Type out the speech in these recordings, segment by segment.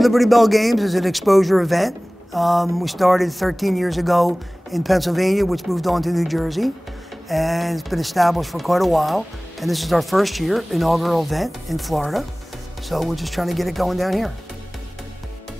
Liberty Bell Games is an exposure event. Um, we started 13 years ago in Pennsylvania, which moved on to New Jersey, and it's been established for quite a while. And this is our first year inaugural event in Florida, so we're just trying to get it going down here.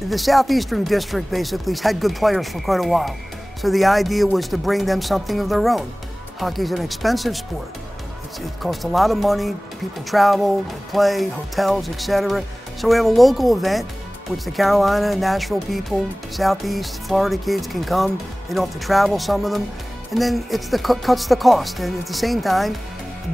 The Southeastern District basically has had good players for quite a while, so the idea was to bring them something of their own. Hockey's an expensive sport. It's, it costs a lot of money. People travel, they play, hotels, etc. So we have a local event which the Carolina Nashville people, Southeast, Florida kids can come. They don't have to travel, some of them. And then it's the cuts the cost. And at the same time,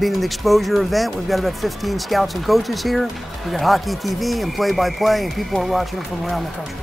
being an exposure event, we've got about 15 scouts and coaches here. We've got hockey TV and play-by-play, -play, and people are watching them from around the country.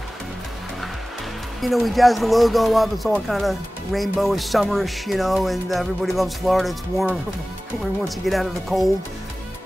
You know, we jazz the logo up. It's all kind of rainbowish, summerish, you know, and everybody loves Florida. It's warm. Everyone wants to get out of the cold.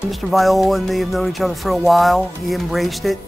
Mr. Viola and me have known each other for a while. He embraced it.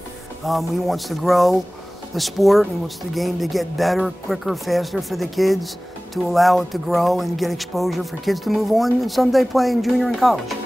Um, he wants to grow the sport and wants the game to get better, quicker, faster for the kids to allow it to grow and get exposure for kids to move on and someday play in junior and college.